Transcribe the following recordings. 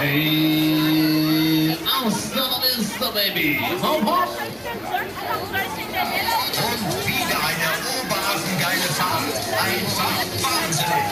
Hey, Ausland is the baby. Hop, hop. Und wieder eine oberhaften geile Fahrt. Einfach Wahnsinn.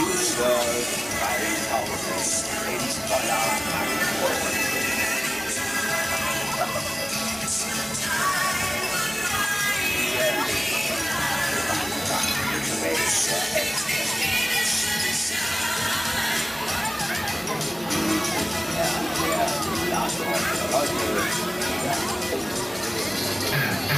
Usual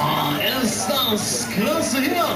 Ah, das klasse hier.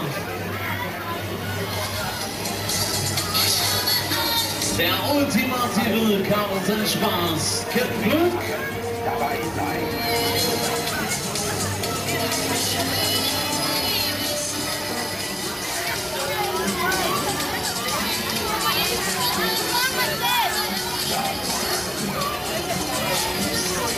Der ultimative Kartenspaß. Captain Glück. dabei sein.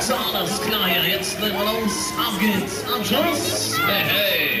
Zaraz kraje, jedzmy wolą, a więc, a więc, hej!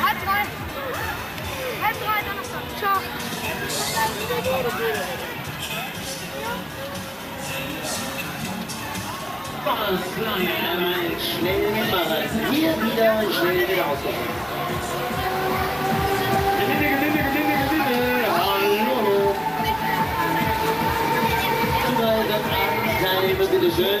Abendteilnehmer, bitteschön.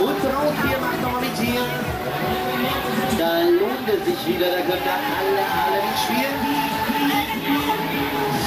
Und raus hier, macht nochmal mit hier. Da lohnt es sich wieder, da könnt ihr alle, alle mitspielen.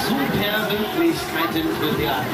Super Möglichkeiten für Sie alle.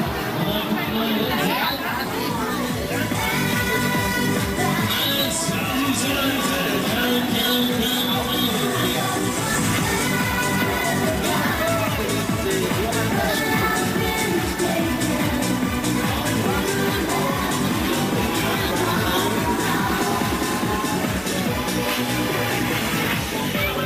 Es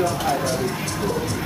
don't hide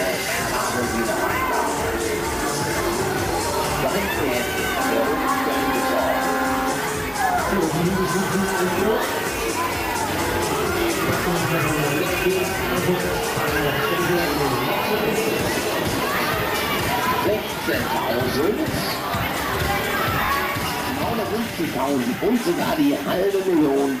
16.000 und sogar die halbe Million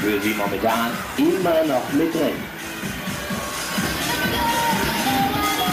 für sie momentan immer noch mit drin.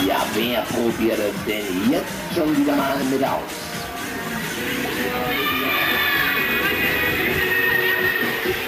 Ja, wer probiert es denn jetzt schon wieder mal mit aus?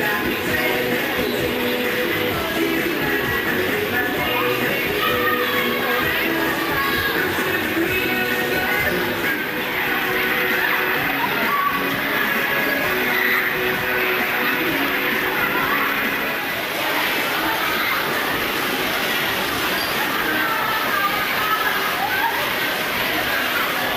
Happy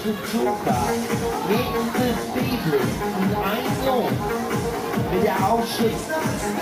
Zucker, nächstes Baby und ein Sohn. Mit der Aufschrift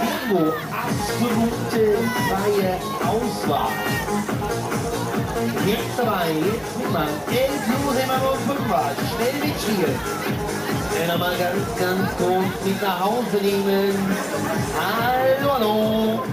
Bingo absolute freie Auswahl. Jetzt dabei, jetzt mitmachen. Inklusive Marot Fünfer. Schnell mitspielen. Den nochmal ganz, ganz kurz mit nach Hause nehmen. Hallo, hallo.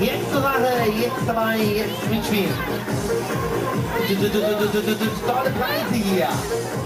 Jetzt zur Sache, jetzt dabei, jetzt mitspielen. started playing the year.